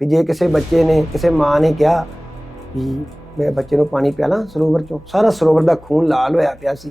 ਕਿ ਜੇ ਕਿਸੇ ਬੱਚੇ ਨੇ ਕਿਸੇ ਮਾਂ ਨੇ ਕਿਹਾ ਵੀ ਮੇਰੇ ਬੱਚੇ ਨੂੰ ਪਾਣੀ ਪਿਆਲਾਂ ਸਰੋਵਰ ਚੋਂ ਸਾਰਾ ਸਰੋਵਰ ਦਾ ਖੂਨ ਲਾਲ ਹੋਇਆ ਪਿਆ ਸੀ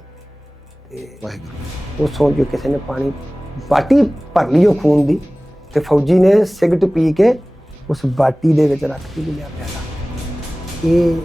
ਤੇ ਵਾਹਿਗੁਰੂ। ਉਹ ਸੋਚ ਜੋ ਕਿਸੇ ਨੇ ਪਾਣੀ ਬਾਟੀ ਭਰ ਲਈ ਉਹ ਖੂਨ ਦੀ ਤੇ ਫੌਜੀ ਨੇ ਸਿਗਰਟ ਪੀ ਕੇ ਉਸ ਬਾਟੀ ਦੇ ਵਿੱਚ ਰੱਖ ਕੇ ਲਿਆ ਪਿਆ ਇਹ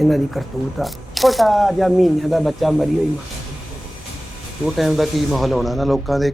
ਇਹਨਾਂ ਦੀ ਕਰਤੂਤ ਆ। ਛੋਟਾ ਜਿਹਾ ਮਹੀਨਿਆਂ ਦਾ ਬੱਚਾ ਮਰੀ ਹੋਈ ਮਾਂ। ਉਹ ਟਾਈਮ ਦਾ ਕੀ ਮਾਹੌਲ ਹੋਣਾ ਨਾ ਲੋਕਾਂ ਦੇ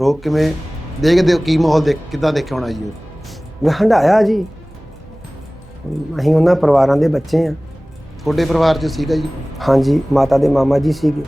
ਲੋਕ ਕਿਵੇਂ ਦੇਖਦੇ ਹੋ? ਕੀ ਮਾਹੌਲ ਦੇਖ ਕਿਦਾਂ ਦੇਖਿਆ ਹੋਣਾ ਜੀ ਉਹ? ਮੈਂ ਹੰਡਾਇਆ ਜੀ। ਅਸੀਂ ਉਹਨਾਂ ਪਰਿਵਾਰਾਂ ਦੇ ਬੱਚੇ ਆ। ਤੁਹਾਡੇ ਪਰਿਵਾਰ 'ਚ ਸੀਗਾ ਜੀ? ਹਾਂਜੀ ਮਾਤਾ ਦੇ ਮਾਮਾ ਜੀ ਸੀਗੇ।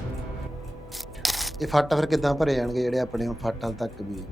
ਇਹ ਫੱਟ ਫਿਰ ਕਿੱਦਾਂ ਭਰੇ ਜਾਣਗੇ ਜਿਹੜੇ ਆਪਣੇ ਉਹ ਫੱਟ ਤੱਕ ਵੀ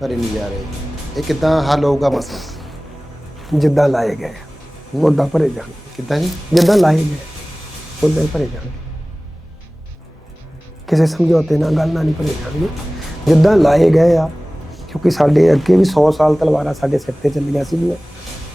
ਭਰੇ ਨਹੀਂ ਜਾ ਰਹੇ? ਇਹ ਕਿੱਦਾਂ ਹੱਲ ਹੋਊਗਾ ਮਸਲਾ? ਜਿੱਦਾਂ ਲਾਏ ਗਏ। ਉਦਾਂ ਭਰੇ ਜਾਣਗੇ ਕਿੱਦਾਂ ਜੀ? ਜਿੱਦਾਂ ਲਾਏ ਗਏ ਉਦਾਂ ਹੀ ਭਰੇ ਜਾਣਗੇ ਕਿਸੇ ਸਮਝੌਤੇ ਨਾਲ ਗੱਲ ਨਾਲ ਨਹੀਂ ਭਰੇ ਜਾਣਗੇ। ਜਿੱਦਾਂ ਲਾਏ ਗਏ ਆ ਕਿਉਂਕਿ ਸਾਡੇ ਅੱਗੇ ਵੀ 100 ਸਾਲ ਤਲਵਾਰਾਂ ਸਾਡੇ ਸਿਰ ਤੇ ਚੱਲੀਆਂ ਸੀਗੀਆਂ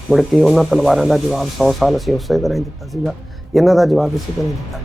ਮੁੜ ਕੇ ਉਹਨਾਂ ਤਲਵਾਰਾਂ ਦਾ ਜਵਾਬ 100 ਸਾਲ ਅਸੀਂ ਉਸੇ ਤਰ੍ਹਾਂ ਹੀ ਦਿੱਤਾ ਸੀਗਾ ਇਹਨਾਂ ਦਾ ਜਵਾਬ ਇਸੇ ਤਰ੍ਹਾਂ ਹੀ ਦਿੱਤਾ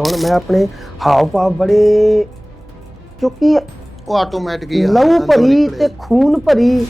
ਹੁਣ ਮੈਂ ਆਪਣੇ ਹਾਵ ਭਾਵ ਬੜੇ ਕਿਉਂਕਿ ਉਹ ਆਟੋਮੈਟਿਕ ਹੀ ਆ, ਲਹੂ ਭਰੀ। ਤੇ ਖੂਨ ਭਰੀ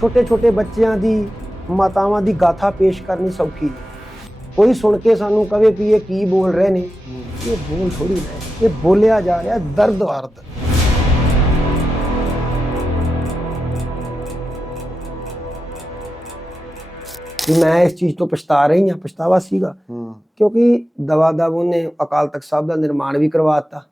ਛੋਟੇ ਛੋਟੇ ਬੱਚਿਆਂ ਦੀ ਮਾਤਾਵਾਂ ਦੀ ਗਾਥਾ ਪੇਸ਼ ਕਰਨੀ ਸੌਖੀ। ਕੋਈ ਸੁਣ ਕੇ ਸਾਨੂੰ ਕਵੇ ਵੀ ਇਹ ਕੀ ਬੋਲ ਰਹੇ ਨੇ। ਇਹ ਬੋਲ ਥੋੜੀ ਨਾ। ਇਹ ਬੋਲਿਆ ਜਾ ਰਿਹਾ ਦਰਦ। ਦਰਦ ਕਿ ਮੈਂ ਇਸ ਚੀਜ਼ ਤੋਂ ਪਛਤਾ ਰਹੀ ਹਾਂ ਪਛਤਾਵਾ ਸੀਗਾ। ਕਿਉਂਕਿ ਦਵਾ ਦਵ ਉਹਨੇ ਅਕਾਲ ਤਖਤ ਸਾਹਿਬ ਦਾ ਨਿਰਮਾਣ ਵੀ ਕਰਵਾਤਾ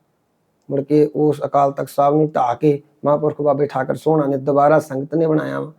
ਮੁੜ ਕੇ ਉਸ ਅਕਾਲ ਤਖਤ ਸਾਹਿਬ ਨੂੰ ਢਾ ਕੇ ਮਹਾਂਪੁਰਖ ਬਾਬੇ ਠਾਕਰ ਸੋਹਣਾ ਨੇ ਦੁਬਾਰਾ ਸੰਗਤ ਨੇ ਬਣਾਇਆ ਵਾ।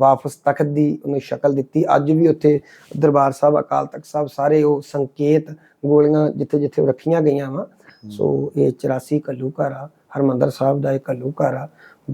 ਵਾਪਸ ਤਖਤ ਦੀ ਉਹਨੂੰ ਸ਼ਕਲ ਦਿੱਤੀ। ਅੱਜ ਵੀ ਉੱਥੇ ਦਰਬਾਰ ਸਾਹਿਬ ਅਕਾਲ ਤਖਤ ਸਾਹਿਬ ਸਾਰੇ ਉਹ ਸੰਕੇਤ ਗੋਲੀਆਂ ਜਿੱਥੇ ਜਿੱਥੇ ਰੱਖੀਆਂ ਗਈਆਂ ਵਾ। ਸੋ ਇਹ 84 ਘੱਲੂਘਰ ਆ ਹਰਮੰਦਰ ਸਾਹਿਬ ਦਾ ਇਹ ਘੱਲੂਘਰ ਆ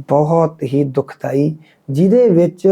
ਬਹੁਤ ਹੀ ਦੁਖਦਾਈ ਜਿਹਦੇ ਵਿੱਚ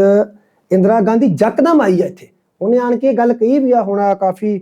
ਇੰਦਰਾ ਗਾਂਧੀ ਜੱਕਦਮ ਆਈ ਆ ਇੱਥੇ। ਉਹਨੇ ਆਣ ਕੇ ਗੱਲ ਕਹੀ ਵੀ ਆ, ਹੁਣ ਕਾਫੀ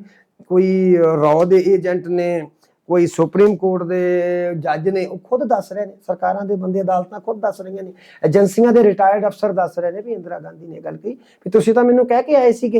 ਕੋਈ ਰੌ ਦੇ ਏਜੰਟ ਨੇ, ਕੋਈ ਸੁਪਰੀਮ ਕੋਰਟ ਦੇ ਜੱਜ ਨੇ, ਉਹ ਖੁਦ ਦੱਸ ਰਹੇ ਨੇ, ਸਰਕਾਰਾਂ ਦੇ ਬੰਦੇ ਅਦਾਲਤਾਂ ਖੁਦ ਦੱਸ ਰਹੀਆਂ ਨੇ, ਏਜੰਸੀਆਂ ਦੇ ਰਿਟਾਇਰਡ ਅਫਸਰ ਦੱਸ ਰਹੇ ਨੇ ਵੀ ਇੰਦਰਾ ਗਾਂਧੀ ਨੇ ਗੱਲ ਕਹੀ ਵੀ ਤੁਸੀਂ ਤਾਂ ਮੈਨੂੰ ਕਹਿ ਕੇ ਆਏ ਸੀਗੇ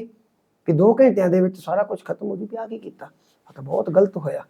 ਕਿ 2 ਘੰਟਿਆਂ ਦੇ ਵਿੱਚ ਸਾਰਾ ਕੁਝ ਖਤਮ ਹੋ ਜੂ ਪਿਆ ਕੀ ਕੀਤਾ? ਆਹ ਤਾਂ ਬਹੁਤ ਗਲਤ ਹੋਇਆ।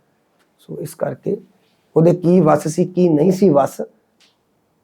ਸੋ ਇਸ ਕਰਕੇ ਉਹਦੇ ਕੀ ਵਸ ਸੀ, ਕੀ ਨਹੀਂ ਸੀ ਵਸ,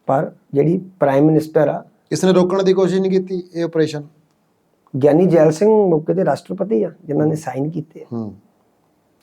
ਪਰ ਜਿਹੜੀ ਪ੍ਰਾਈਮ ਮਿਨਿਸਟਰ ਆ ਕਿਸ ਨੇ ਰੋਕਣ ਦੀ ਕੋਸ਼ਿਸ਼ ਨਹੀਂ ਕੀਤੀ ਇਹ ਆਪਰੇਸ਼ਨ ਗਿਆਨੀ ਜੈਲ ਸਿੰਘ ਮੌਕੇ ਦੇ ਰਾਸ਼ਟਰਪਤੀ ਆ ਜਿਨ੍ਹਾਂ ਨੇ ਸਾਈਨ ਕੀਤੇ ਆ। ਹੂੰ।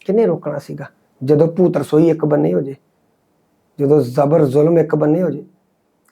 ਕਿੰਨੇ ਰੋਕਣਾ ਸੀਗਾ? ਜਦੋਂ ਭੂਤ ਰਸੋਈ ਇੱਕ ਬੰਨੇ ਹੋ ਜੇ ਜਦੋਂ ਜ਼ਬਰ ਜ਼ੁਲਮ ਇੱਕ ਬੰਨੇ ਹੋ ਜੇ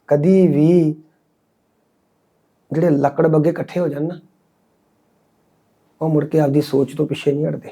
ਕਦੀ ਵੀ ਜਿਹੜੇ ਲੱਕੜ ਬੱਗੇ ਇਕੱਠੇ ਹੋ ਜਾਣ ਨਾ ਉਹ ਮੁੜ ਕੇ ਆਪਦੀ ਸੋਚ ਤੋਂ ਪਿੱਛੇ ਨਹੀਂ ਹਟਦੇ।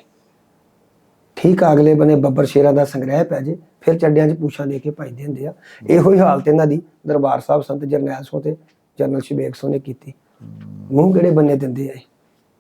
ਠੀਕ ਆ, ਅਗਲੇ ਬੰਨੇ ਬੱਬਰ ਸ਼ੇਰਾਂ ਦਾ ਸੰਗ੍ਰਹਿ ਪੈ ਜੇ ਫਿਰ ਚੱਡਿਆਂ 'ਚ ਪੂਛਾਂ ਦੇ ਕੇ ਭਜਦੇ ਹੁੰਦੇ ਆ। ਇਹੋ ਹੀ ਹਾਲਤ ਇਹਨਾਂ ਦੀ ਦਰਬਾਰ ਸਾਹਿਬ ਸੰਤ ਜਰਨੈਲ ਸਿੰਘ ਤੇ ਜਨਰਲ ਸ਼ਿਬੇਕ ਸਿੰਘ ਨੇ ਕੀਤੀ। ਮੂੰਹ ਕਿਹੜੇ ਬੰਨੇ ਦਿੰਦੇ ਆਏ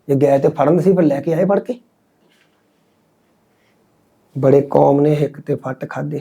ਇਹ? ਗਏ ਤੇ ਫੜਨ ਸੀ ਪਰ ਲੈ ਕੇ ਆਏ ਫੜ ਕੇ? ਬੜੇ ਕੌਮ ਨੇ ਹਿੱਕ ਤੇ ਫੱਟ ਖਾਦੇ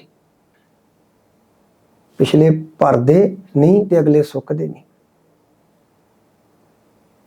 ਪਿਛਲੇ ਭਰਦੇ ਨਹੀਂ ਤੇ ਅਗਲੇ ਸੁੱਕਦੇ ਨਹੀਂ।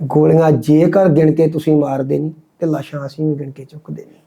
ਗੋਲੀਆਂ ਜੇਕਰ ਗਿਣ ਕੇ ਤੁਸੀਂ ਮਾਰਦੇ ਨਹੀਂ ਤੇ ਲਾਸ਼ਾਂ ਅਸੀਂ ਵੀ ਗਿਣ ਕੇ ਚੁੱਕਦੇ ਨਹੀਂ।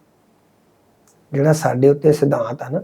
ਜਿਹੜਾ ਸਾਡੇ ਉੱਤੇ ਸਿਧਾਂਤ ਆ ਨਾ,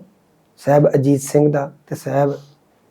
ਸਾਹਿਬ ਅਜੀਤ ਸਿੰਘ ਦਾ ਤੇ ਸਾਹਿਬ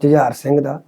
ਜੁਝਾਰ ਸਿੰਘ ਦਾ,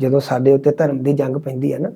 ਜਦੋਂ ਸਾਡੇ ਉੱਤੇ ਧਰਮ ਦੀ ਜੰਗ ਪੈਂਦੀ ਹੈ ਨਾ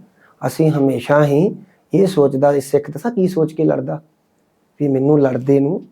ਅਸੀਂ ਹਮੇਸ਼ਾ ਹੀ ਇਹ ਸੋਚਦਾ ਇਹ ਸਿੱਖ ਦੱਸਾਂ ਕੀ ਸੋਚ ਕੇ ਲੜਦਾ? ਵੀ ਮੈਨੂੰ ਲੜਦੇ ਨੂੰ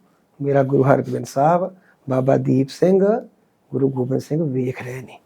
ਮੇਰਾ ਗੁਰੂ ਹਰਗੋਬਿੰਦ ਸਾਹਿਬ ਬਾਬਾ ਦੀਪ ਸਿੰਘ ਗੁਰੂ ਗੋਬਿੰਦ ਸਿੰਘ ਵੇਖ ਰਹੇ ਨੇ।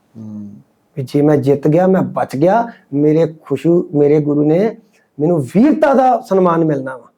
ਵੀ ਜੇ ਮੈਂ ਜਿੱਤ ਗਿਆ ਮੈਂ ਬਚ ਗਿਆ ਮੇਰੇ ਖੁਸ਼ੂ ਮੇਰੇ ਗੁਰੂ ਨੇ ਮੈਨੂੰ ਵੀਰਤਾ ਦਾ ਸਨਮਾਨ ਮਿਲਣਾ ਵਾ।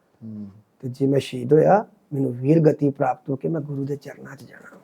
ਤੇ ਜੇ ਮੈਂ ਸ਼ਹੀਦ ਹੋਇਆ ਮੈਨੂੰ ਵੀਰ ਗਤੀ ਪ੍ਰਾਪਤ ਹੋ ਕੇ ਮੈਂ ਗੁਰੂ ਦੇ ਚਰਨਾਂ 'ਚ ਜਾਣਾ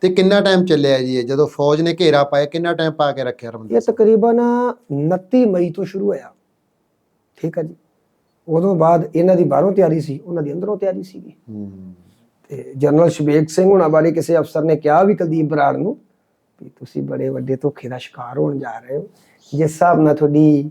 ਤੇ ਕਿੰਨਾ ਟਾਈਮ ਚੱਲਿਆ ਜੀ ਜਦੋਂ ਫੌਜ ਨੇ ਘੇਰਾ ਪਾਇਆ ਕਿੰਨਾ ਟਾਈਮ ਪਾ ਕੇ ਰੱਖਿਆ ਰਮਨ ਇਹ ਤਕਰੀਬਨ 29 ਮਈ ਤੋਂ ਸ਼ੁਰੂ ਹੋਇਆ। ਠੀਕ ਹੈ ਜੀ। ਉਦੋਂ ਬਾਅਦ ਇਹਨਾਂ ਦੀ ਬਾਹਰੋਂ ਤਿਆਰੀ ਸੀ ਉਹਨਾਂ ਦੀ ਅੰਦਰੋਂ ਤਿਆਰੀ ਸੀਗੀ। ਹੂੰ ਤੇ ਜਨਰਲ ਸ਼ਬੇਕ ਸਿੰਘ ਹੁਣਾਂ ਬਾਰੇ ਕਿਸੇ ਅਫਸਰ ਨੇ ਕਿਹਾ ਵੀ ਕੁਲਦੀਪ ਬਰਾੜ ਨੂੰ ਵੀ ਤੁਸੀਂ ਬੜੇ ਵੱਡੇ ਧੋਖੇ ਦਾ ਸ਼ਿਕਾਰ ਹੋਣ ਜਾ ਰਹੇ ਹੋ। ਜਿਸ ਹਿਸਾਬ ਨਾਲ ਤੁਹਾਡੀ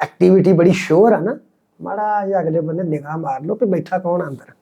ਐਕਟੀਵਿਟੀ ਬੜੀ ਸ਼ੋਰ ਆ ਨਾ ਮਾੜਾ ਜਿਹਾ ਅਗਲੇ ਬੰਦੇ ਨਿਗਾਹ ਮਾਰ ਲਓ ਕਿ ਬੈਠਾ ਕੌਣ ਅੰਦਰ?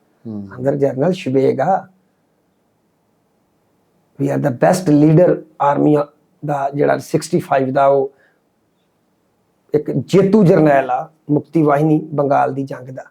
ਅੰਦਰ ਜਨਰਲ ਸ਼ਬੇਗ ਆ। ਵੀ ਆਰ ਦਾ ਬੈਸਟ ਲੀਡਰ ਆਰਮੀ ਦਾ ਜਿਹੜਾ 65 ਦਾ ਉਹ ਇੱਕ ਜੇਤੂ ਜਰਨੈਲ ਆ ਮੁਕਤੀ ਵਾਹਿਨੀ ਬੰਗਾਲ ਦੀ ਜੰਗ ਦਾ।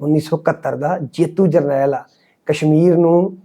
1971 ਦਾ ਜੇਤੂ ਜਰਨੈਲ ਆ। ਕਸ਼ਮੀਰ ਨੂੰ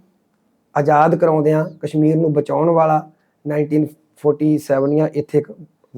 ਆਜ਼ਾਦ ਕਰਾਉਂਦਿਆਂ ਕਸ਼ਮੀਰ ਨੂੰ ਬਚਾਉਣ ਵਾਲਾ 1947 ਜਾਂ ਇੱਥੇ ਇੱਕ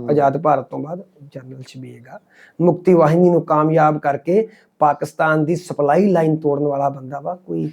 ਆਜ਼ਾਦ ਭਾਰਤ ਤੋਂ ਬਾਅਦ ਜਨਰਲ ਸ਼ਬੀਗ ਆ। ਮੁਕਤੀ ਵਾਹਿਨੀ ਨੂੰ ਕਾਮਯਾਬ ਕਰਕੇ ਪਾਕਿਸਤਾਨ ਦੀ ਸਪਲਾਈ ਲਾਈਨ ਤੋੜਨ ਵਾਲਾ ਬੰਦਾ ਵਾ। ਕੋਈ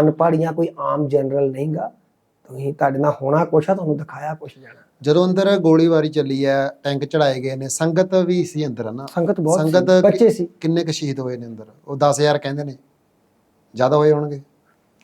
ਅਨਪੜ੍ਹ ਜਾਂ ਕੋਈ ਆਮ ਜਨਰਲ ਨਹੀਂਗਾ। ਤੁਸੀਂ ਤੁਹਾਡੇ ਨਾਲ ਹੋਣਾ ਕੁਛ ਆ ਤੁਹਾਨੂੰ ਦਿਖਾਇਆ ਕੁਛ ਜਾਣਾ। ਜਦੋਂ ਅੰਦਰ ਗੋਲੀਬਾਰੀ ਚੱਲੀ ਹੈ ਟੈਂਕ ਚੜਾਏ ਗਏ ਨੇ ਸੰਗਤ ਵੀ ਸੀ ਅੰਦਰ ਹਨਾ ਸੰਗਤ ਬਹੁਤ ਸੰਗਤ ਬੱਚੇ ਸੀ। ਕਿੰਨੇ ਕੁ ਸ਼ਹੀਦ ਹੋਏ ਨੇ ਅੰਦਰ? ਉਹ 10000 ਕਹਿੰਦੇ ਨੇ। ਜ਼ਿਆਦਾ ਹੋਏ ਹੋਣਗੇ।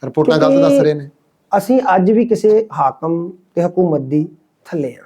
ਰਿਪੋਰਟਾਂ ਗਲਤ ਕਿਉਂਕਿ- ਦੱਸ ਰਹੇ ਨੇ। ਅਸੀਂ ਅੱਜ ਵੀ ਕਿਸੇ ਹਾਕਮ ਤੇ ਹਕੂਮਤ ਦੀ ਥੱਲੇ ਆ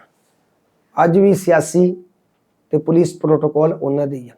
ਅੱਜ ਵੀ ਸਿਆਸੀ ਤੇ ਪੁਲਿਸ ਪ੍ਰੋਟੋਕਾਲ ਉਹਨਾਂ ਦੇ ਹੀ ਆ।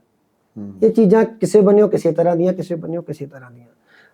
ਹੂੰ। ਇਹ ਚੀਜ਼ਾਂ ਕਿਸੇ ਬੰਨਿਓ ਕਿਸੇ ਤਰ੍ਹਾਂ ਦੀਆਂ ਕਿਸੇ ਬੰਨਿਓ ਕਿਸੇ ਤਰ੍ਹਾਂ ਦੀਆਂ।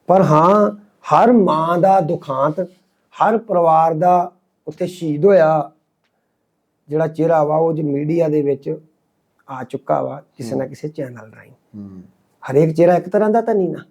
ਪਰ ਹਾਂ ਹਰ ਮਾਂ ਦਾ ਦੁਖਾਂਤ ਹਰ ਪਰਿਵਾਰ ਦਾ ਉੱਥੇ ਸ਼ਹੀਦ ਹੋਇਆ ਜਿਹੜਾ ਚਿਹਰਾ ਵਾ ਉਹ ਜੀ ਮੀਡੀਆ ਦੇ ਵਿੱਚ ਆ ਚੁੱਕਾ ਵਾ ਕਿਸੇ ਨਾ ਕਿਸੇ ਚੈਨਲ ਰਾਹੀਂ। ਹਰੇਕ ਚਿਹਰਾ ਇੱਕ ਤਰ੍ਹਾਂ ਦਾ ਤਾਂ ਨਹੀਂ ਨਾ।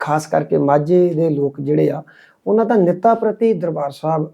ਖਾਸ ਕਰਕੇ ਮਾਝੇ ਦੇ ਲੋਕ ਜਿਹੜੇ ਆ ਉਹਨਾਂ ਦਾ ਨਿੱਤਾ ਪ੍ਰਤੀ ਦਰਬਾਰ ਸਾਹਿਬ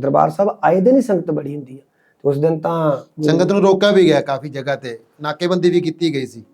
ਦਰਬਾਰ ਸਾਹਿਬ ਆਏ ਦਿਨ ਹੀ ਸੰਗਤ ਬੜੀ ਹੁੰਦੀ ਆ। ਤੇ ਉਸ ਦਿਨ ਤਾਂ ਸੰਗਤ ਨੂੰ ਰੋਕਿਆ ਵੀ ਗਿਆ ਕਾਫੀ ਜਗ੍ਹਾ ਤੇ। ਨਾਕੇਬੰਦੀ ਵੀ ਕੀਤੀ ਗਈ ਸੀ।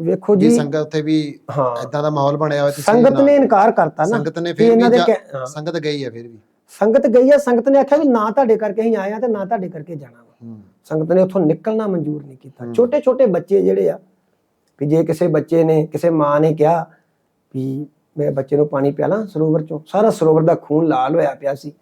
ਵੇਖੋ ਜੀ ਸੰਗਤ ਉੱਥੇ ਵੀ ਹਾਂ। ਇਦਾਂ ਦਾ ਮਾਹੌਲ ਬਣਿਆ ਹੋਇਆ ਤੁਸੀਂ ਸੰਗਤ ਨਾ- ਇਨਕਾਰ ਕਰਤਾ ਨਾ ਸੰਗਤ ਨੇ ਫਿਰ ਵੀ। ਸੰਗਤ ਗਈ ਹੈ ਫਿਰ ਵੀ। ਸੰਗਤ ਗਈ ਆ ਸੰਗਤ ਨੇ ਆਖਿਆ ਵੀ ਨਾ ਤੁਹਾਡੇ ਕਰਕੇ ਅਸੀਂ ਆਏ ਆ ਤੇ ਨਾ ਤੁਹਾਡੇ ਕਰਕੇ ਜਾਣਾ ਵਾ। ਹੂੰ। ਸੰਗਤ ਨੇ ਉੱਥੋਂ ਨਿਕਲਣਾ ਮਨਜ਼ੂਰ ਨਹੀਂ ਕੀਤਾ। ਹੂੰ। ਛੋਟੇ ਛੋਟੇ ਬੱਚੇ ਜਿਹੜੇ ਆ ਵੀ ਜੇ ਕਿਸੇ ਬੱਚੇ ਨੇ ਕਿਸੇ ਮਾਂ ਨੇ ਕਿਹਾ ਵੀ ਮੇਰੇ ਬੱਚੇ ਨੂੰ ਪਾਣੀ ਪਿਆਲਾਂ ਸਰੋਵਰ ਚੋਂ ਸਾਰਾ ਸਰੋਵਰ ਦਾ ਖੂਨ ਲਾਲ ਹੋਇਆ ਪਿਆ ਸੀ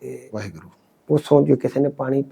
ਤੇ ਵਾਹਿਗੁਰੂ। ਉਸੋਂ ਜੋ ਕਿਸੇ ਨੇ ਪਾਣੀ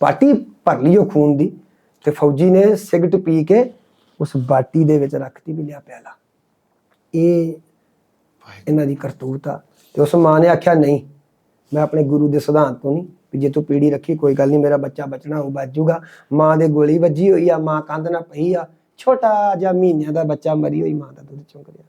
ਬਾਟੀ ਭਰ ਲਈ ਉਹ ਖੂਨ ਦੀ ਤੇ ਫੌਜੀ ਨੇ ਸਿਗਰਟ ਪੀ ਕੇ ਉਸ ਬਾਟੀ ਦੇ ਵਿੱਚ ਰੱਖਤੀ ਵੀ ਲਿਆ ਪਿਆਲਾ ਇਹ ਇਹਨਾਂ ਦੀ ਕਰਤੂਤ ਆ ਤੇ ਉਸ ਮਾਂ ਨੇ ਆਖਿਆ ਨਹੀਂ ਮੈਂ ਆਪਣੇ ਗੁਰੂ ਦੇ ਸਿਧਾਂਤ ਤੋਂ ਨਹੀਂ ਵੀ ਜੇ ਤੂੰ ਪੀੜੀ ਰੱਖੀ ਕੋਈ ਗੱਲ ਨਹੀਂ ਮੇਰਾ ਬੱਚਾ ਬਚਣਾ ਉਹ ਬਚ ਜਾਊਗਾ ਮਾਂ ਦੇ ਗੋਲੀ ਵੱਜੀ ਹੋਈ ਆ ਮਾਂ ਕੰਧ ਨਾ ਪਈ ਆ ਛੋਟਾ ਜਿਹਾ ਮਹੀਨਿਆਂ ਦਾ ਬੱਚਾ ਮਰੀ ਹੋਈ ਮਾਂ ਦਾ ਦੁੱਧ ਚੁੰਕ ਰਿਹਾ।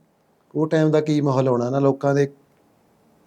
ਉਹ ਟਾਈਮ ਦਾ ਕੀ ਮਾਹੌਲ ਹੋਣਾ ਨਾ ਲੋਕਾਂ ਦੇ?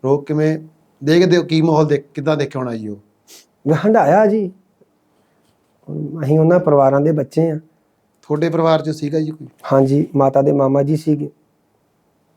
ਲੋਕ ਕਿਵੇਂ ਦੇਖਦੇ ਹੋ ਕੀ ਮਾਹੌਲ ਦੇਖ ਕਿਦਾਂ ਦੇਖਿਆ ਹੋਣਾ ਜੀ ਉਹ? ਮੈਂ ਹੰਡਾਇਆ ਜੀ। ਅਸੀਂ ਉਹਨਾਂ ਪਰਿਵਾਰਾਂ ਦੇ ਬੱਚੇ ਆ। ਤੁਹਾਡੇ ਪਰਿਵਾਰ 'ਚ ਸੀਗਾ ਜੀ ਕੋਈ? ਹਾਂਜੀ ਮਾਤਾ ਦੇ ਮਾਮਾ ਜੀ ਸੀਗੇ।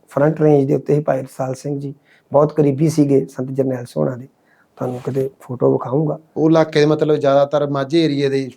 ਫਰੰਟ ਰੇਂਜ ਦੇ ਉੱਤੇ ਹੀ ਭਾਈ ਰਸਾਲ ਸਿੰਘ ਜੀ। ਬਹੁਤ ਕਰੀਬੀ ਸੀਗੇ ਸੰਤ ਜਰਨੈਲ ਸੋਹਣਾ ਦੇ। ਤੁਹਾਨੂੰ ਕਿਤੇ ਫੋਟੋ ਵਿਖਾਉਂਗਾ ਉਹ ਇਲਾਕੇ ਦੇ ਮਤਲਬ ਜ਼ਿਆਦਾਤਰ ਮਾਝੇ ਏਰੀਏ ਦੇ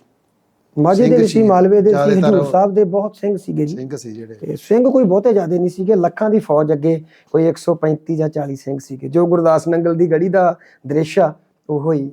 ਮਾਝੇ ਦੇ ਸੀਗੇ। ਮਾਲਵੇ ਦੇ ਸੀ ਹਜੂਰ ਸਾਹਿਬ ਦੇ ਬਹੁਤ ਸਿੰਘ ਸੀਗੇ ਜੀ। ਸਿੰਘ ਸੀ ਜਿਹੜੇ। ਤੇ ਸਿੰਘ ਕੋਈ ਬਹੁਤੇ ਜ਼ਿਆਦੇ ਨਹੀਂ ਸੀਗੇ ਲੱਖਾਂ ਦੀ ਫੌਜ ਅੱਗੇ ਕੋਈ 135 ਜਾਂ 40 ਸਿੰਘ ਸੀਗੇ। ਜੋ ਗੁਰਦਾਸ ਨੰਗਲ ਦੀ ਗੜੀ ਦਾ ਦ੍ਰਿਸ਼ ਆ ਉਹ ਹੀ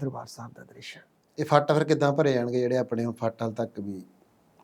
ਦਰਬਾਰ ਸਾਹਿਬ ਦਾ ਦ੍ਰਿਸ਼ ਆ। ਇਹ ਫੱਟ ਫਿਰ ਕਿੱਦਾਂ ਭਰੇ ਜਾਣਗੇ ਜਿਹੜੇ ਆਪਣੇ ਹੁਣ ਫੱਟ ਹਾਲ ਤੱਕ ਵੀ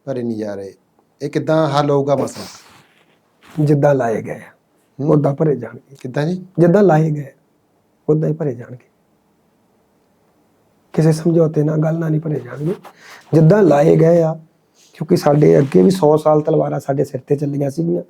ਭਰੇ ਨਹੀਂ ਜਾ ਰਹੇ? ਇਹ ਕਿੱਦਾਂ ਹੱਲ ਹੋਊਗਾ ਮਸਲਾ? ਜਿੱਦਾਂ ਲਾਏ ਗਏ। ਉਦਾਂ ਭਰੇ ਜਾਣਗੇ। ਕਿੱਦਾਂ ਜੀ? ਜਿੱਦਾਂ ਲਾਏ ਗਏ ਉਦਾਂ ਹੀ ਭਰੇ ਜਾਣਗੇ। ਕਿਸੇ ਸਮਝੌਤੇ ਨਾਲ ਗੱਲ ਨਾਲ ਨਹੀਂ ਭਰੇ ਜਾਣਗੇ। ਜਿੱਦਾਂ ਲਾਏ ਗਏ ਆ ਕਿਉਂਕਿ ਸਾਡੇ ਅੱਗੇ ਵੀ 100 ਸਾਲ ਤਲਵਾਰਾਂ ਸਾਡੇ ਸਿਰ ਤੇ ਚੱਲੀਆਂ ਸੀਗੀਆਂ।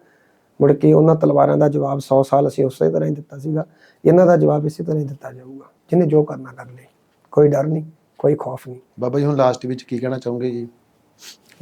ਮੁੜ ਕੇ ਉਹਨਾਂ ਤਲਵਾਰਾਂ ਦਾ ਜਵਾਬ 100 ਸਾਲ ਅਸੀਂ ਉਸੇ ਤਰ੍ਹਾਂ ਹੀ ਦਿੱਤਾ ਸੀਗਾ। ਇਹਨਾਂ ਦਾ ਜਵਾਬ ਇਸੇ ਤਰ੍ਹਾਂ ਹੀ ਦਿੱਤਾ ਜਾਊਗਾ। ਜਿਹਨੇ ਜੋ ਕਰਨਾ ਕਰ ਲੇ ਕੋਈ ਡਰ ਨਹੀਂ ਕੋਈ ਖੌਫ ਨਹੀਂ। ਬਾਬਾ ਜੀ ਹੁਣ ਲਾਸਟ ਵਿੱਚ ਕੀ ਕਹਿਣਾ ਚਾਹੋਗੇ ਜੀ?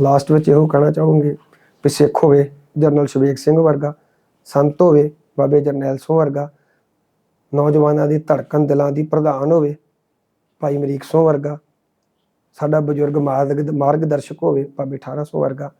ਲਾਸਟ ਵਿੱਚ ਇਹੋ ਕਹਿਣਾ ਚਾਹੂੰਗੇ ਵੀ ਸਿੱਖ ਹੋਵੇ ਜਰਨਲ ਸ਼ਵੇਕ ਸਿੰਘ ਵਰਗਾ ਸੰਤ ਹੋਵੇ, ਬਾਬੇ ਜਰਨੈਲ ਸਿੰਘ ਵਰਗਾ, ਨੌਜਵਾਨਾਂ ਦੀ ਧੜਕਣ ਦਿਲਾਂ ਦੀ ਪ੍ਰਧਾਨ ਹੋਵੇ, ਭਾਈ ਅਮਰੀਕ ਸਿੰਘ ਵਰਗਾ, ਸਾਡਾ ਬਜ਼ੁਰਗ ਮਾਰਗ, ਮਾਰਗਦਰਸ਼ਕ ਹੋਵੇ, ਬਾਬੇ 1800 ਵਰਗਾ।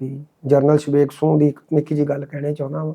ਵੀ ਜਰਨਲ ਸ਼ਬੇਕ ਸਿੰਘ ਦੀ ਇੱਕ ਨਿੱਕੀ ਜੀ ਗੱਲ ਕਹਿਣੀ ਚਾਹੁੰਦਾ ਵਾਂ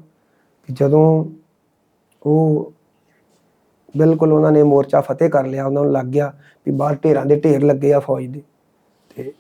ਕਿ ਜਦੋਂ ਉਹ ਬਿਲਕੁਲ ਉਹਨਾਂ ਨੇ ਮੋਰਚਾ ਫਤਿਹ ਕਰ ਲਿਆ, ਉਹਨਾਂ ਨੂੰ ਲੱਗ ਗਿਆ ਵੀ ਬਾਹਰ ਢੇਰਾਂ ਦੇ ਢੇਰ ਲੱਗੇ ਆ ਫੌਜ ਦੇ, ਤੇ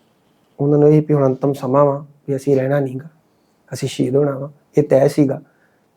ਉਹਨਾਂ ਨੂੰ ਇਹ ਵੀ ਹੁਣ ਅੰਤਮ ਸਮਾਂ ਵਾ ਵੀ ਅਸੀਂ ਰਹਿਣਾ ਨਹੀਂਗਾ ਅਸੀਂ ਸ਼ਹੀਦ ਹੋਣਾ ਵਾ, ਇਹ ਤੈਅ ਸੀਗਾ।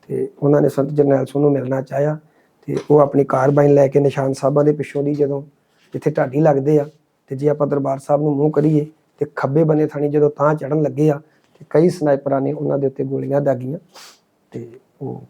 ਤੇ ਉਹਨਾਂ ਨੇ ਸੰਤ ਜਰਨੈਲ ਸਿੰਘ ਨੂੰ ਮਿਲਣਾ ਚਾਹਿਆ ਤੇ ਉਹ ਆਪਣੀ ਕਾਰਬਾਈਨ ਲੈ ਕੇ ਨਿਸ਼ਾਨ ਸਾਹਿਬਾਂ ਦੇ ਪਿੱਛੋਂ ਦੀ ਜਦੋਂ ਜਿੱਥੇ ਢਾਡੀ ਲੱਗਦੇ ਆ ਤੇ ਜੇ ਆਪਾਂ ਦਰਬਾਰ ਸਾਹਿਬ ਨੂੰ ਮੂੰਹ ਕਰੀਏ ਤੇ ਖੱਬੇ ਬੰਨੇ ਥਾਣੀ ਜਦੋਂ ਤਾਂ ਚੜਨ ਲੱਗੇ ਆ ਤੇ ਕਈ ਸਨਾਈਪਰਾਂ ਨੇ ਉਹਨਾਂ ਦੇ ਉੱਤੇ ਗੋਲੀਆਂ ਦਾਗੀਆਂ ਤੇ ਉਹ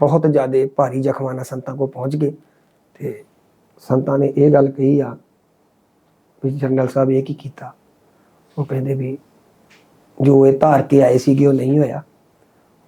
ਬਹੁਤ ਜ਼ਿਆਦਾ ਭਾਰੀ ਜਖਮਾਨਾ ਸੰਤਾਂ ਕੋ ਪਹੁੰਚ ਗਏ ਤੇ ਸੰਤਾਂ ਨੇ ਇਹ ਗੱਲ ਕਹੀ ਆ ਵੀ ਜਰਨਲ ਸਾਹਿਬ ਇਹ ਕੀ ਕੀਤਾ? ਉਹ ਕਹਿੰਦੇ ਵੀ ਜੋ ਇਹ ਧਾਰ ਕੇ ਆਏ ਸੀਗੇ ਉਹ ਨਹੀਂ ਹੋਇਆ।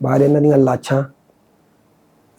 ਬਾਹਰ ਇਹਨਾਂ ਦੀਆਂ ਲਾਸ਼ਾਂ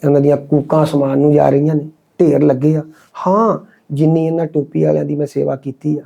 ਇਹਨਾਂ ਦੀਆਂ ਕੂਕਾਂ ਸਮਾਨ ਨੂੰ ਜਾ ਰਹੀਆਂ ਨੇ, ਢੇਰ ਲੱਗੇ ਆ। ਹਾਂ, ਜਿੰਨੀ ਇਹਨਾਂ ਟੋਪੀ ਵਾਲਿਆਂ ਦੀ ਮੈਂ ਸੇਵਾ ਕੀਤੀ ਆ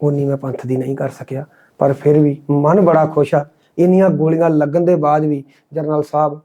ਉਨੀ ਮੈਂ ਪੰਥ ਦੀ ਨਹੀਂ ਕਰ ਸਕਿਆ। ਪਰ ਫਿਰ ਵੀ ਮਨ ਬੜਾ ਖੁਸ਼ ਆ। ਇੰਨੀਆਂ ਗੋਲੀਆਂ ਲੱਗਣ ਦੇ ਬਾਅਦ ਵੀ ਜਰਨਲ ਸਾਹਿਬ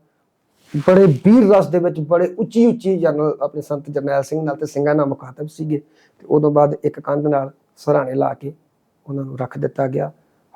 ਬੜੇ ਵੀਰ ਰਸ ਦੇ ਵਿੱਚ ਬੜੇ ਉੱਚੀ ਉੱਚੀ ਜਰਨਲ, ਆਪਣੇ ਸੰਤ ਜਰਨੈਲ ਸਿੰਘ ਨਾਲ ਤੇ ਸਿੰਘਾਂ ਨਾਲ ਮੁਖਾਤਬ ਸੀਗੇ। ਤੇ ਉਦੋਂ ਬਾਅਦ ਇੱਕ ਕੰਧ ਨਾਲ ਸਰਾਣੇ ਲਾ ਕੇ ਉਹਨਾਂ ਨੂੰ ਰੱਖ ਦਿੱਤਾ ਗਿਆ।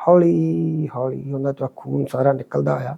ਹੌਲੀ ਹੌਲੀ ਉਹਨਾਂ ਚੋਂ ਖੂਨ ਸਾਰਾ ਨਿਕਲਦਾ ਆਇਆ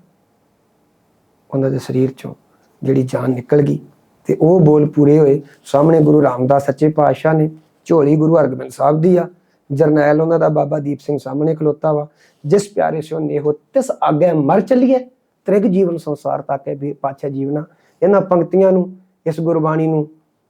ਉਹਨਾਂ ਦੇ ਸਰੀਰ ਚੋਂ ਜਿਹੜੀ ਜਾਨ ਨਿਕਲ ਗਈ ਤੇ ਉਹ ਬੋਲ ਪੂਰੇ ਹੋਏ। ਸਾਹਮਣੇ ਗੁਰੂ ਰਾਮਦਾਸ ਸੱਚੇ ਪਾਤਸ਼ਾਹ ਨੇ ਝੋਲੀ ਗੁਰੂ ਹਰਗੋਬਿੰਦ ਸਾਹਿਬ ਦੀ ਆ। ਜਰਨੈਲ ਉਹਨਾਂ ਦਾ ਬਾਬਾ ਦੀਪ ਸਿੰਘ ਸਾਹਮਣੇ ਖਲੋਤਾ ਵਾ। ਜਿਸ ਪਿਆਰੇ ਸਿਓ ਨੇਹੋ ਤਿਸ ਆਗੇ ਮਰ ਚਲੀਏ ਤ੍ਰਿਗ ਜੀਵਨ ਸੰਸਾਰ ਤੱਕ ਵੀ ਪਾਛਾ ਜੀਵਨਾ। ਇਹਨਾਂ ਪੰਕਤੀਆਂ ਨੂੰ, ਇਸ ਗੁਰਬਾਣੀ ਨੂੰ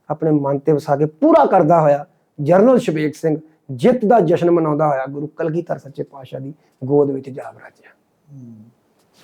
ਆਪਣੇ ਮਨ ਤੇ ਵਸਾ ਕੇ ਪੂਰਾ ਕਰਦਾ ਹੋਇਆ ਜਰਨਲ ਸ਼ਬੇਕ ਸਿੰਘ ਜਿੱਤ ਦਾ ਜਸ਼ਨ ਮਨਾਉਂਦਾ ਹੋਇਆ ਗੁਰੂ ਕਲਗੀਧਰ ਸੱਚੇ ਪਾਤਸ਼ਾਹ ਦੀ ਗੋਦ ਵਿੱਚ ਜਾ ਵਰਾਜਿਆ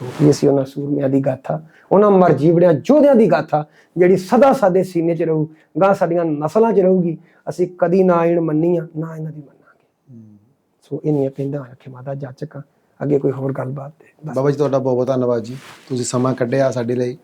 ਸੋ ਇਹ ਸੀ ਉਹਨਾਂ ਸੂਰਮਿਆਂ ਦੀ ਗਾਥਾ ਉਹਨਾਂ ਮਰ ਜੀਵੜਿਆਂ ਯੋਧਿਆਂ ਦੀ ਗਾਥਾ ਜਿਹੜੀ ਸਦਾ ਸਾਡੇ ਸੀਨੇ 'ਚ ਰਹੂ ਗਾਂ ਸਾਡੀਆਂ ਨਸਲਾਂ 'ਚ ਰਹੂਗੀ ਅਸੀਂ ਕਦੀ ਨਾ ਇਹਨ ਮੰਨੀ ਆ ਨਾ ਇਹਨਾਂ ਦੀ ਮੰਨਾਂਗੇ। ਸੋ ਇੰਨੀਆਂ ਕਹਿੰਦਾ ਰੱਖੇ ਮਾਤਾ ਜਾਚਕਾਂ ਅੱਗੇ ਕੋਈ ਹੋਰ ਗੱਲਬਾਤ ਤੇ ਬਾਬਾ ਜੀ ਤੁਹਾਡਾ ਬਹੁਤ ਬਹੁਤ ਧੰਨਵਾਦ ਜੀ। ਤੁਸੀਂ ਸਮਾਂ ਕੱਢਿਆ ਸਾਡੇ ਲਈ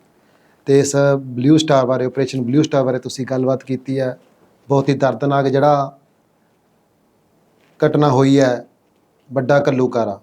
ਤੇ ਇਸ ਬਲੂ ਸਟਾਰ ਬਾਰੇ ਆਪਰੇਸ਼ਨ ਬਲੂ ਸਟਾਰ ਬਾਰੇ ਤੁਸੀਂ ਗੱਲਬਾਤ ਕੀਤੀ ਹੈ। ਬਹੁਤ ਹੀ ਦਰਦਨਾਕ ਜਿਹੜਾ ਘਟਨਾ ਹੋਈ ਹੈ ਵੱਡਾ ਕੱਲੂਕਾਰਾ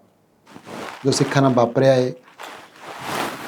ਜੋ ਸਿੱਖਾਂ ਨਾਲ ਵਾਪਰਿਆ ਏ।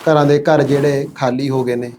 ਘਰਾਂ ਦੇ ਘਰ ਜਿਹੜੇ ਖਾਲੀ ਹੋ ਗਏ ਨੇ।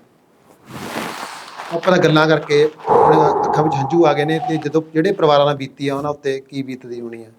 ਆਪਾਂ ਗੱਲਾਂ ਕਰਕੇ ਆਪਣੀਆਂ ਅੱਖਾਂ ਵਿੱਚ ਹੰਝੂ ਆ ਗਏ ਨੇ ਤੇ ਜਦੋਂ ਜਿਹੜੇ ਪਰਿਵਾਰਾਂ ਨਾਲ ਬੀਤੀ ਆ ਉਹਨਾਂ ਉੱਤੇ ਕੀ ਬੀਤਦੀ ਹੋਣੀ ਹੈ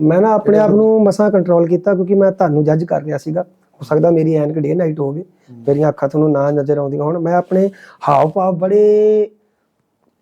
ਮੈਂ ਨਾ ਆਪਣੇ ਆਪ ਨੂੰ ਮਸਾਂ ਕੰਟਰੋਲ ਕੀਤਾ ਕਿਉਂਕਿ ਮੈਂ ਤੁਹਾਨੂੰ ਜੱਜ ਕਰ ਰਿਹਾ ਸੀਗਾ। ਹੋ ਸਕਦਾ ਮੇਰੀ ਐਨਕ ਡੇ ਨਾਈਟ ਹੋਵੇ। ਮੇਰੀਆਂ ਅੱਖਾਂ ਤੁਹਾਨੂੰ ਨਾ ਨਜ਼ਰ ਆਉਂਦੀਆਂ ਹੁਣ। ਮੈਂ ਆਪਣੇ ਹਾਵ ਭਾਵ ਬੜੇ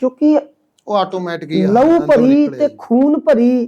ਕਿਉਂਕਿ ਉਹ ਆਟੋਮੈਟਿਕ ਹੀ ਆ, ਲਹੂ ਭਰੀ। ਤੇ ਖੂਨ ਭਰੀ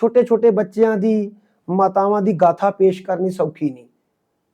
ਛੋਟੇ ਛੋਟੇ ਬੱਚਿਆਂ ਦੀ ਮਾਤਾਵਾਂ ਦੀ ਗਾਥਾ ਪੇਸ਼ ਕਰਨੀ ਸੌਖੀ ਨਹੀਂ।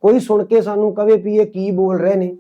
ਕੋਈ ਸੁਣ ਕੇ ਸਾਨੂੰ ਕਵੇ ਵੀ ਇਹ ਕੀ ਬੋਲ ਰਹੇ ਨੇ?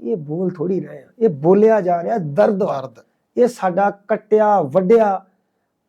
ਇਹ ਬੋਲ ਥੋੜੀ ਰਹੇ ਆ। ਇਹ ਬੋਲਿਆ ਜਾ ਰਿਹਾ ਦਰਦ ਵਾ ਦਰਦ ਇਹ ਸਾਡਾ ਕੱਟਿਆ ਵੱਡਿਆ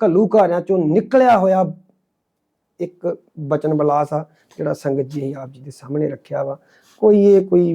ਘੱਲੂ ਘਾਰਿਆਂ ਚੋਂ ਨਿਕਲਿਆ ਹੋਇਆ ਇੱਕ ਬਚਨ ਬਲਾਸ ਆ ਜਿਹੜਾ ਸੰਗਤ ਜੀ ਆਪ ਜੀ ਦੇ ਸਾਹਮਣੇ ਰੱਖਿਆ ਵਾ। ਕੋਈ ਇਹ ਕੋਈ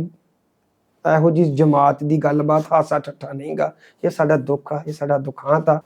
ਇਹੋ ਜੀ ਜਮਾਤ ਦੀ ਗੱਲਬਾਤ ਹਾਸਾ ਠੱਠਾ ਨਹੀਂਗਾ। ਇਹ ਸਾਡਾ ਦੁੱਖ ਆ ਇਹ ਸਾਡਾ ਦੁਖਾਂਤ ਆ।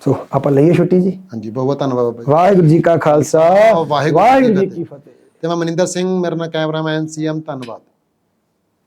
ਸੋ ਆਪਾਂ ਲਈਏ ਛੁੱਟੀ ਜੀ। ਹਾਂਜੀ ਬਹੁਤ ਬਹੁਤ ਧੰਨਵਾਦ ਬਾਬਾ ਜੀ। ਵਾਹਿਗੁਰੂ ਜੀ ਕਾ ਖਾਲਸਾ। ਵਾਹਿਗੁਰੂ ਜੀ ਕੀ ਫਤਿਹ। ਤੇ ਮੈਂ ਮਨਿੰਦਰ ਸਿੰਘ ਮੇਰੇ ਨਾਲ ਕੈਮਰਾਮੈਨ ਸੀਐਮ ਧੰਨਵਾਦ।